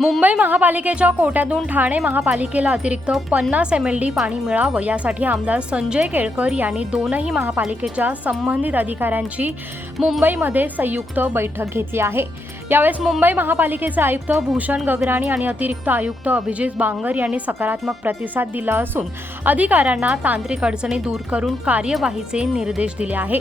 मुंबई महापालिकेच्या कोट्यातून ठाणे महापालिकेला अतिरिक्त पन्नास एम एल डी पाणी मिळावं यासाठी आमदार संजय केळकर यांनी दोनही महापालिकेच्या संबंधित अधिकाऱ्यांची मुंबईमध्ये संयुक्त बैठक घेतली आहे. यावेळेस मुंबई महापालिकेचे आयुक्त भूषण गगराणी आणि अतिरिक्त आयुक्त अभिजित बांगर यांनी सकारात्मक प्रतिसाद दिला असून अधिकाऱ्यांना तांत्रिक अडचणी दूर करून कार्यवाहीचे निर्देश दिले आहे.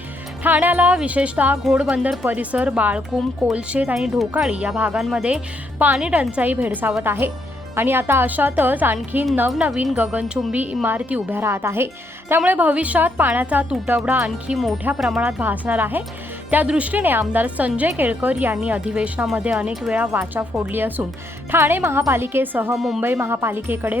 ठाण्याला विशेषतः घोडबंदर परिसर बाळकुम कोलशेत आणि ढोकाळी या भागांमध्ये पाणी टंचाई भेडसावत आहे. आणि आता अशातच आणखी नवनवीन गगनचुंबी इमारती उभ्या राहत आहे. त्यामुळे भविष्यात पाण्याचा तुटवडा आणखी मोठ्या प्रमाणात भासणार आहे. त्या दृष्टीने आमदार संजय केळकर यांनी अधिवेशनामध्ये अनेक वेळा वाचा फोडली असून ठाणे महापालिकेसह मुंबई महापालिकेकडे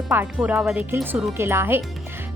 पाठपुरावा देखील सुरू केला आहे.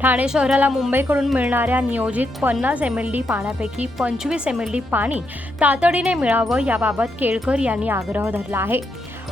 ठाणे शहराला मुंबईकडून मिळणाऱ्या नियोजित पन्नास एम एल डी पाण्यापैकी पंचवीस एम एल डी पाणी तातडीने मिळावं याबाबत केळकर यांनी आग्रह धरला आहे.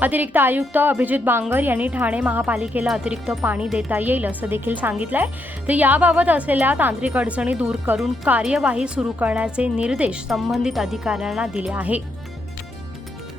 अतिरिक्त आयुक्त अभिजित बांगर यांनी ठाणे महापालिकेला अतिरिक्त पाणी देता येईल असं देखील सांगितलंय. तर याबाबत असलेल्या तांत्रिक अडचणी दूर करून कार्यवाही सुरू करण्याचे निर्देश संबंधित अधिकाऱ्यांना दिले आहे.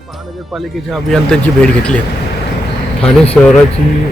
महानगरपालिकेच्या अभियंत्यांची भेट घेतली. आहे. ठाणे शहराची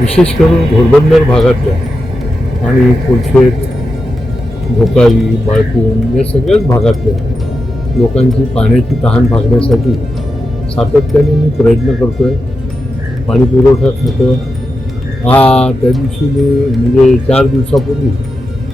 विशेष करून घोडबंदर भागातल्या आणि पुढचे भोकाई बाळकूम या सगळ्याच भागातल्या लोकांची पाण्याची तहान भागण्यासाठी सातत्याने मी प्रयत्न करतोय. पाणी पुरवठा खातं. हा त्या दिवशी मी म्हणजे चार दिवसापूर्वी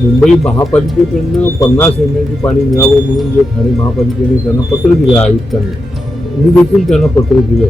मुंबई महापालिकेकडनं पन्नास एम एल पाणी मिळावं म्हणून जे ठाणे महापालिकेने त्यांना पत्र दिलं आयुक्तांनी. मी देखील त्यांना पत्र दिलं.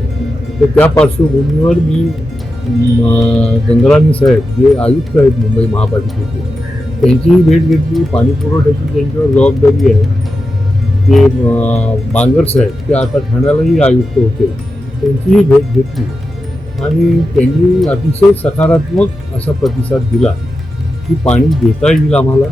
तर त्या पार्श्वभूमीवर मी गंगराणी साहेब जे आयुक्त आहेत मुंबई महापालिकेचे त्यांचीही भेट घेतली. पाणी पुरवठ्याची त्यांच्यावर जबाबदारी आहे ते बांगर साहेब ते आता ठाण्यालाही आयुक्त होते त्यांचीही भेट घेतली. आणि त्यांनी अतिशय सकारात्मक असा प्रतिसाद दिला की पाणी देता येईल आम्हाला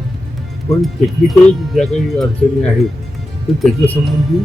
पण टेक्निकल ज्या काही अडचणी आहेत तर त्याच्यासंबंधी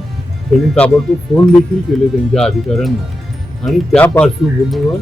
त्यांनी ताबडतोब फोन देखील केले त्यांच्या अधिकाऱ्यांना. आणि त्या पार्श्वभूमीवर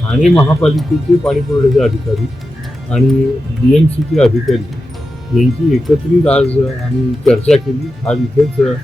ठाणे महापालिकेचे पाणी पुरवठ्याचे अधिकारी आणि डी एम सीचे अधिकारी यांची एकत्रित आज आम्ही चर्चा केली. आज इथेच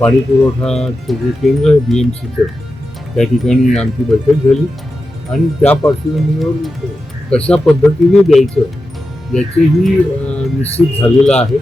पाणीपुरवठाचं जे केंद्र आहे बी एम सीचं त्या ठिकाणी आमची बैठक झाली आणि त्या पार्श्वभूमीवर कशा पद्धतीने द्यायचं याचेही निश्चित झालेलं आहे.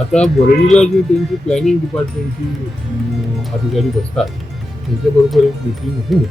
आता वरळीला जे त्यांची प्लॅनिंग डिपार्टमेंटची अधिकारी बसतात त्यांच्याबरोबर एक मिटिंग होऊन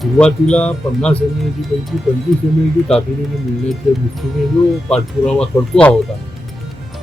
सुरुवातीला पन्नास एम एल पैकी पंचवीस एम एल जी तातडीने मिळण्याच्या दृष्टीने जो पाठपुरावा करतो आहोत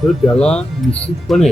तर त्याला निश्चितपणे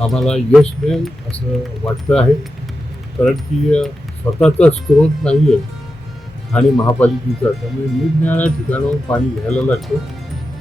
आम्हाला यश मिळेल असं वाटतं आहे. कारण की स्वतःचा स्रोत नाही आहे ठाणे महापालिकेचा. त्यामुळे निरनिराळ्या ठिकाणाहून पाणी घ्यायला लागतं.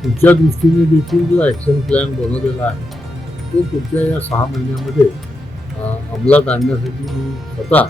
तुमच्या दृष्टीने देखील जो ॲक्शन प्लॅन बनवलेला आहे तो पुढच्या या सहा महिन्यामध्ये अंमलात आणण्यासाठी मी स्वतः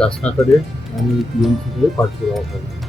शासनाकडे आणि पी एम सीकडे पाठपुरावा करणार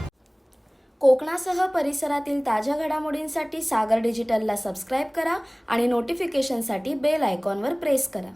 कोकणासह परिसरातील ताज्या घडामोडींसाठी सागर डिजिटलला सबस्क्राईब करा आणि नोटिफिकेशनसाठी बेल आयकॉनवर प्रेस करा.